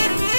Thank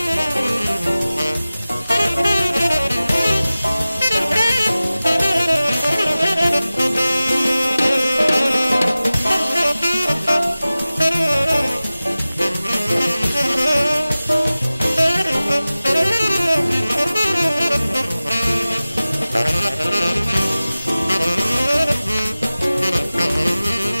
Thank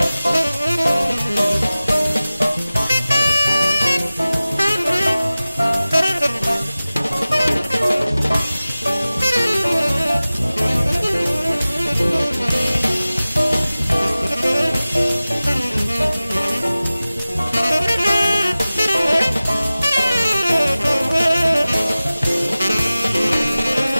you.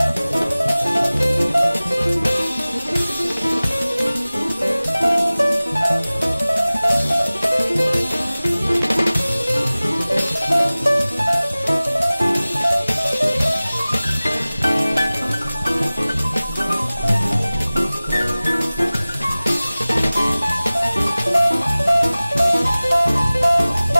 Thank you.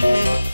Música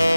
Thank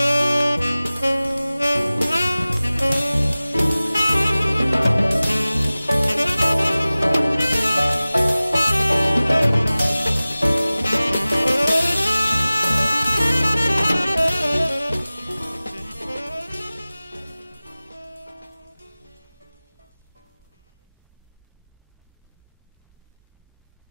you.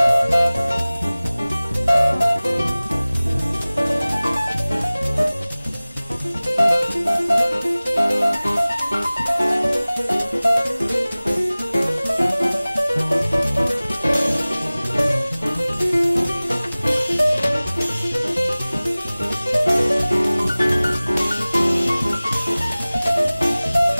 え?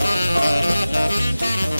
よろしくお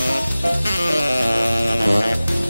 願いします。